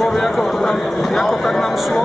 połowie jako, jako tak nam szło,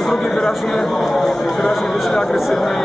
w drugiej wyraźnie, wyraźnie wyszli agresywniej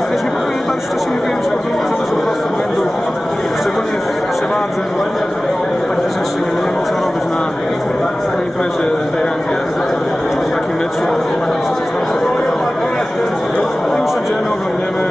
i myśmy popełnili, tam wcześniej mówiłem, że popełnili za dużo po prostu błędów, szczególnie w przewadze, takich rzeczy nie, nie można robić na, imprezie tej rangi, w takim meczu. Tym siądziemy, oglądniemy,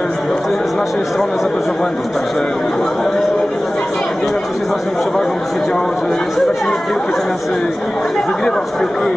Z naszej strony za dużo błędów, także nie wiem co się przewagą działo, że stracimy piłki zamiast y, wygrywać piłki.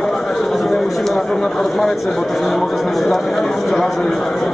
My musimy na pewno porozmawiać bo to się nie może z nami zdarzyć. Razy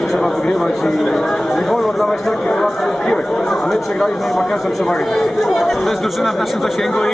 trzeba wygrywać i nie wolno oddawać takich łatwych piłek. A my przegraliśmy chyba przewagę. To jest drużyna w naszym zasięgu i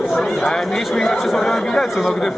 e, mieliśmy ich na przysłowiowym widelcu. No, gdy, e,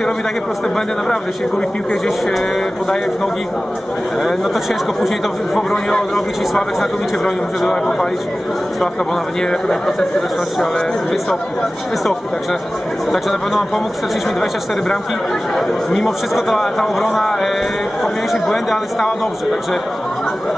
się robi takie proste błędy, naprawdę się gubi piłkę gdzieś e, podaje w nogi, e, no to ciężko później to w, obronie odrobić i Sławek znakomicie bronił, muszę go pochwalić. Sławka, bo nawet nie wiem jaki procent skuteczności, ale wysoki, wysoki, także, także na pewno nam pomógł. Straciliśmy 24 bramki. Mimo wszystko ta, ta obrona, e, popełniliśmy błędy, ale stała dobrze, także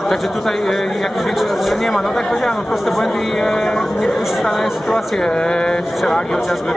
Także tutaj e, jakichś większych nie ma. No tak jak powiedziałem, no, proste błędy i e, niewykorzystane sytuacje e, przewagi chociażby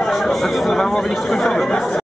zadecydowały o wynik końcowy.